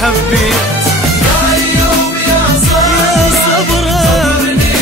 حبيت. يا أيوب يا صبرني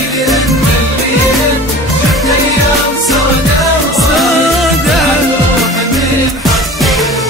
شفت أيام من حبيت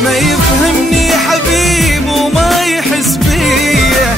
ما يفهمني حبيب وما يحس بيا.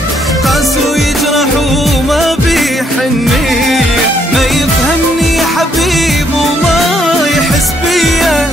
ويجرح وما ما يفهمني حبيب وما يحس بيا.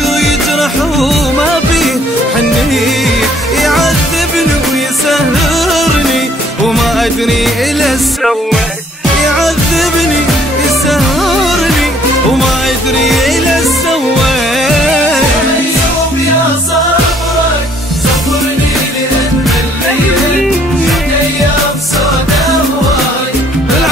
ويجرح وما أدري الا سويت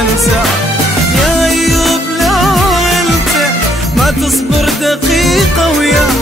أموت انسى يا أيوب لو أنت ما تصبر دقيقة وياه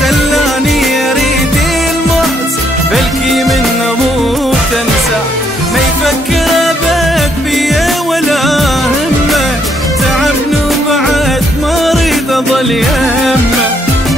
خلاني أريد الموت بلكي من أموت انسى ما يفكر ابد بيا ولا همه. تعبني وبعد ما أريد اظل يمه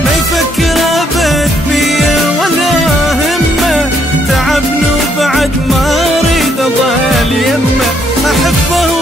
ما يفكر ابد بيا ولا همه. تعبني وبعد ما أريد اظل يمه والثاني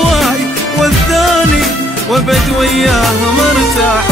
وابد وياه مرتاح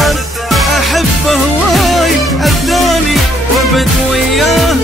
أحبه هواي الثاني وابد وياه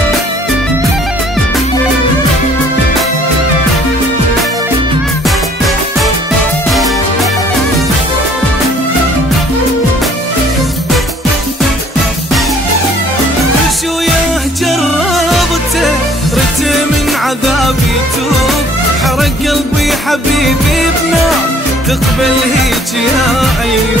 حبيبي بنار تقبل هيك يا ايوب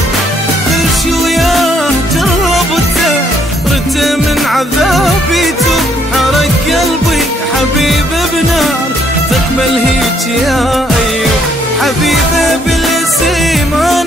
وش وياه جربته رت من عذابي توب حرق قلبي. حبيبي بنار تقبل هيك يا ايوب حبيبي بالسيماني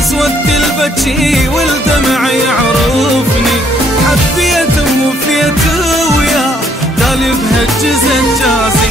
بس وقت البكي والدمع يعرفني. حبيت ووفيته ويا دالي بهجز انجازي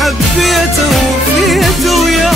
حبيت ووفيته ويا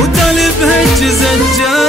ودالي بهجز انجازي